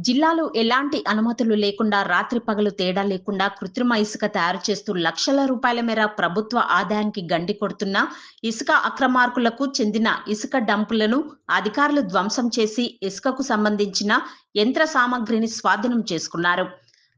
జిల్లాలో ఎలాంటి అనుమతులు లేకుండా రాత్రి పగలు తేడా లేకుండా కృత్రిమ ఇసుక తయారు చేస్తూ లక్షల రూపాయల మేర ప్రభుత్వ ఆదాయానికి గండి కొడుతున్న ఇసుక అక్రమార్కులకు చెందిన ఇసుక డంపులను అధికారులు ధ్వంసం చేసి ఇసుకకు సంబంధించిన యంత్ర సామగ్రిని స్వాధీనం చేసుకున్నారు.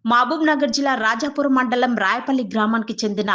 మహబూబ్ నగర్ జిల్లా రాజాపురం మండలం రాయపల్లి గ్రామానికి చెందిన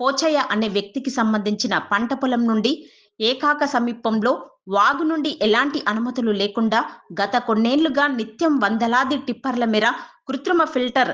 పోచయ్య అనే వ్యక్తికి సంబంధించిన పంట పొలం నుండి ఏకాక సమీపంలో వాగు నుండి ఎలాంటి అనుమతులు లేకుండా గత కొన్నేళ్ళుగా నిత్యం వందలాది టిప్పర్ల మేర కృత్రిమ ఫిల్టర్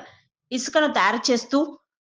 ఇసుకను తయారు చేస్తూ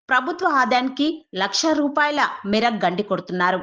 ప్రభుత్వ ఆదాయానికి లక్ష రూపాయల మేర గండి కొడుతున్నారు.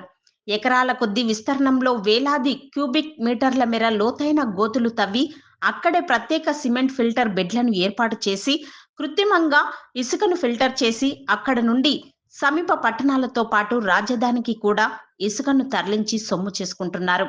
ఎకరాల కొద్ది విస్తరణంలో వేలాది క్యూబిక్ మీటర్ల మేర లోతైన గోతులు తవ్వి అక్కడే ప్రత్యేక సిమెంట్ ఫిల్టర్ బెడ్లను ఏర్పాటు చేసి కృత్రిమంగా ఇసుకను ఫిల్టర్ చేసి అక్కడ నుండి సమీప పట్టణాలతో పాటు రాజధానికి కూడా ఇసుకను తరలించి సొమ్ము చేసుకుంటున్నారు.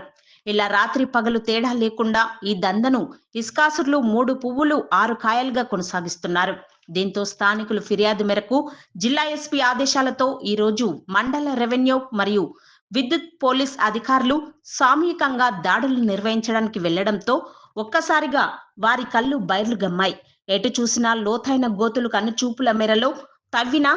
ఇలా రాత్రి పగలు తేడా లేకుండా ఈ దందను ఇస్కాసుర్లు మూడు పువ్వులు ఆరు కాయలుగా కొనసాగిస్తున్నారు. దీంతో స్థానికులు ఫిర్యాదు మేరకు జిల్లా ఎస్పీ ఆదేశాలతో ఈ రోజు మండల రెవెన్యూ మరియు విద్యుత్ పోలీస్ అధికారులు సామూహికంగా దాడులు నిర్వహించడానికి వెళ్ళడంతో ఒక్కసారిగా వారి కళ్ళు బయర్లు గమ్మాయి. ఎటు చూసినా లోతైన గోతులు కనుచూపుల మేరలో తవ్విన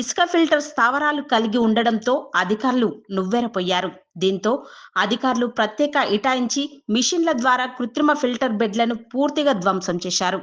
ఇసుక ఫిల్టర్ స్థావరాలు కలిగి ఉండడంతో అధికారులు నువ్వెరపోయారు దీంతో అధికారులు ప్రత్యేక ఇటాయించి మిషన్ల ద్వారా కృత్రిమ ఫిల్టర్ బెడ్లను పూర్తిగా ధ్వంసం చేశారు.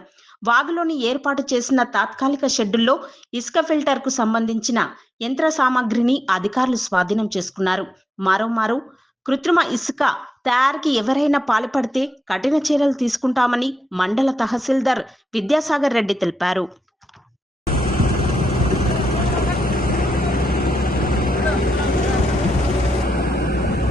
వాగులోని ఏర్పాటు చేసిన తాత్కాలిక షెడ్డుల్లో ఇసుక ఫిల్టర్కు సంబంధించిన యంత్ర సామాగ్రిని అధికారులు స్వాధీనం చేసుకున్నారు. మరోమారు కృత్రిమ ఇసుక తయారీకి ఎవరైనా పాల్పడితే కఠిన చర్యలు తీసుకుంటామని మండల తహసీల్దార్ విద్యాసాగర్ రెడ్డి తెలిపారు.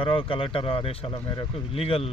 గౌరవ కలెక్టర్ ఆదేశాల మేరకు ఇల్లీగల్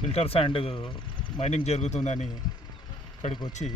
ఫిల్టర్ శాండ్ మైనింగ్ జరుగుతుందని ఇక్కడికి వచ్చి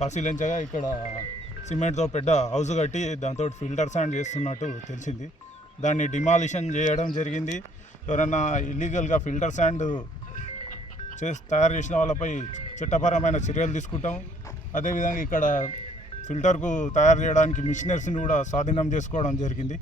పరిశీలించగా ఇక్కడ సిమెంట్తో పెద్ద హౌస్ కట్టి దాంతో ఫిల్టర్ శాండ్ చేస్తున్నట్టు తెలిసింది. దాన్ని డిమాలిషన్ చేయడం జరిగింది. ఎవరైనా ఇల్లీగల్గా ఫిల్టర్ శాండ్ చేసి తయారు చేసిన వాళ్ళపై చట్టపరమైన చర్యలు తీసుకుంటాం. అదేవిధంగా ఇక్కడ ఫిల్టర్కు తయారు చేయడానికి మిషనరీస్ని కూడా స్వాధీనం చేసుకోవడం జరిగింది.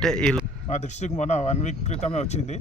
అంటే ఈ మా దృష్టికి మొన్న వన్ వీక్ క్రితమే వచ్చింది.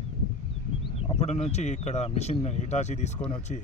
అప్పటి నుంచి ఇక్కడ మిషన్ ఇటాచి తీసుకొని వచ్చి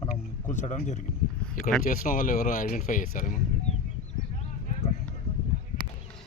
మనం కూల్చడం జరిగింది. ఇక్కడ చేసిన వాళ్ళు ఎవరు ఐడెంటిఫై చేశారేమో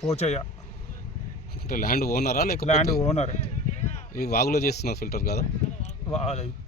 పోచయ్య. అంటే ల్యాండ్ ఓనరా ల్యాండ్ లేకపోతే ఓనర్. ఇది వాగులో చేస్తున్న ఫిల్టర్ కదా?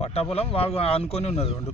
పట్టా వాగు అనుకొని ఉన్నది రెండు.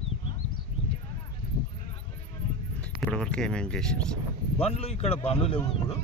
ఇప్పటివరకు ఏమేమి చేశారు? బండ్లు ఇక్కడ బండ్లు లేవు ఇప్పుడు.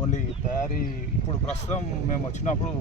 ఓన్లీ తయారీ ఇప్పుడు ప్రస్తుతం మేము వచ్చినప్పుడు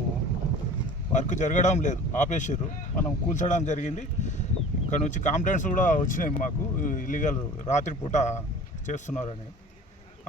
వర్క్ జరగడం లేదు ఆపేసారు మనం కూల్చడం జరిగింది. ఇక్కడ నుంచి కాంప్లైంట్స్ కూడా వచ్చినాయి మాకు. ఇల్లీగల్ రాత్రిపూట చేస్తున్నారని.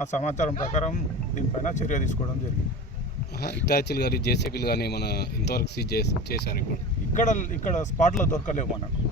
ఆ సమాచారం ప్రకారం దీనిపైన చర్య తీసుకోవడం జరిగింది. ఇటాచీలు కానీ జేసీబీలు కానీ మన ఇంతవరకు సీజ్ చేసి చేశారు ఇప్పుడు? ఇక్కడ ఇక్కడ స్పాట్లో దొరకలేవు మనకు.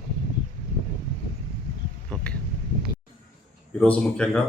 ఓకే. ఈరోజు ముఖ్యంగా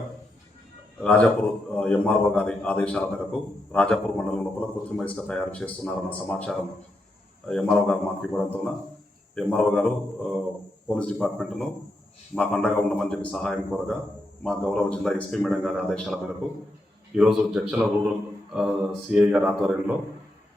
రాజాపూర్ ఎంఆర్ఓ గారి ఆదేశాల మేరకు రాజాపూర్ మండలం లోపల కృత్రిమ ఇసుక తయారు చేస్తున్నారన్న సమాచారం ఎంఆర్ఓ గారు మాకు ఇవ్వడంతో ఎంఆర్ఓ గారు పోలీస్ డిపార్ట్మెంట్ను మాకు అండగా ఉండమని చెప్పి సహాయం కోరగా మా గౌరవ జిల్లా ఎస్పీ మేడం గారి ఆదేశాల మేరకు ఈరోజు జడ్చల రూరల్ సిఐ గారి ఆధ్వర్యంలో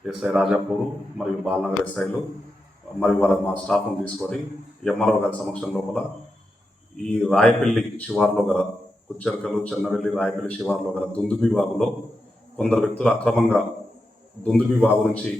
ఎస్ఐ రాజాపూరు మరియు బాలనగర్ ఎస్ఐలు మరియు వాళ్ళ మా స్టాఫ్ను తీసుకొని ఎంఆర్ఓ గారి సమక్షం లోపల ఈ రాయపల్లి శివార్లో గల కుచ్చర్కలు చెన్నవెల్లి రాయపల్లి శివార్లో గల దుందుబి వాగులో కొందరు వ్యక్తులు అక్రమంగా దుందుబి వాగు నుంచి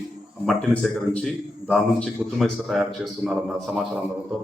మట్టిని సేకరించి దాని నుంచి కృత్రిమ ఇసుక తయారు చేస్తున్నారన్న సమాచారం అందడంతో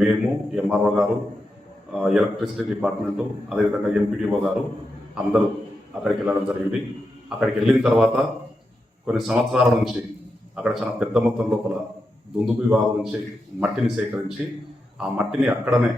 మేము ఎంఆర్ఓ గారు ఎలక్ట్రిసిటీ డిపార్ట్మెంటు అదేవిధంగా ఎంపీడీఓ గారు అందరూ అక్కడికి వెళ్ళడం జరిగింది. అక్కడికి వెళ్ళిన తర్వాత కొన్ని సంవత్సరాల నుంచి అక్కడ చాలా పెద్ద మొత్తం లోపల దుందుబి వాగు నుంచి మట్టిని సేకరించి ఆ మట్టిని అక్కడనే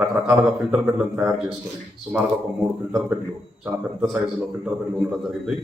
రకరకాలుగా ఫిల్టర్ బెడ్లను తయారు చేసుకుని సుమారుగా ఒక మూడు ఫిల్టర్ బెడ్లు చాలా పెద్ద సైజులో ఫిల్టర్ బెడ్లు ఉండడం జరిగింది.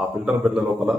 ఆ ఫిల్టర్ బెడ్ల లోపల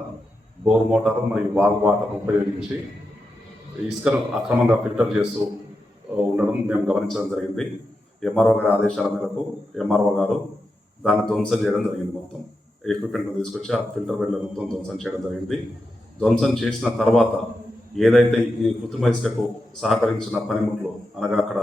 బోర్ మోటారు మరియు వాగు వాటర్ ఉపయోగించి ఇసుకను అక్రమంగా ఫిల్టర్ చేస్తూ ఉండడం మేము గమనించడం జరిగింది. ఎంఆర్ఓ గారి ఆదేశాల మేరకు ఎంఆర్ఓ గారు దాన్ని ధ్వంసం చేయడం జరిగింది మొత్తం. ఎక్విప్మెంట్ తీసుకొచ్చి ఆ ఫిల్టర్ బెడ్ల మొత్తం ధ్వంసం చేయడం జరిగింది. ధ్వంసం చేసిన తర్వాత ఏదైతే ఈ కృత్రిమ ఇసుకకు సహకరించిన పనిముట్లు అనగా అక్కడ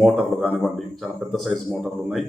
మోటార్లు కానివ్వండి చాలా పెద్ద సైజు మోటార్లు ఉన్నాయి.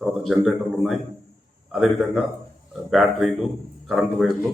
తర్వాత జనరేటర్లు ఉన్నాయి. అదేవిధంగా బ్యాటరీలు కరెంటు వైర్లు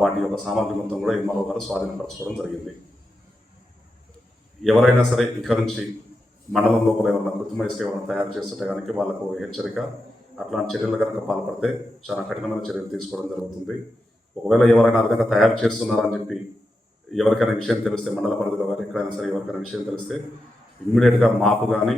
వాటి యొక్క సామాగ్రి మొత్తం కూడా ఎంఆర్ఓ గారు స్వాధీనపరచుకోవడం జరిగింది. ఎవరైనా సరే ఇక్కడ నుంచి మండలం లోపల ఎవరైనా కృత్రిమ ఇసుక ఎవరైనా తయారు చేస్తుంటే కనుక వాళ్ళకు హెచ్చరిక అట్లాంటి చర్యలు కనుక పాల్పడితే చాలా కఠినమైన చర్యలు తీసుకోవడం జరుగుతుంది. ఒకవేళ ఎవరైనా ఆ విధంగా తయారు చేస్తున్నారని చెప్పి ఎవరికైనా విషయం తెలిస్తే మండల పరిధిలో కానీ ఎక్కడైనా సరే ఎవరికైనా విషయం తెలిస్తే ఇమ్మీడియట్గా మాకు కానీ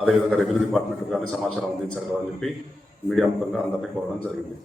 అదేవిధంగా రెవెన్యూ డిపార్ట్మెంట్ కానీ సమాచారం అందించాలి అని చెప్పి మీడియా ముఖంగా అందరినీ కోరడం జరిగింది.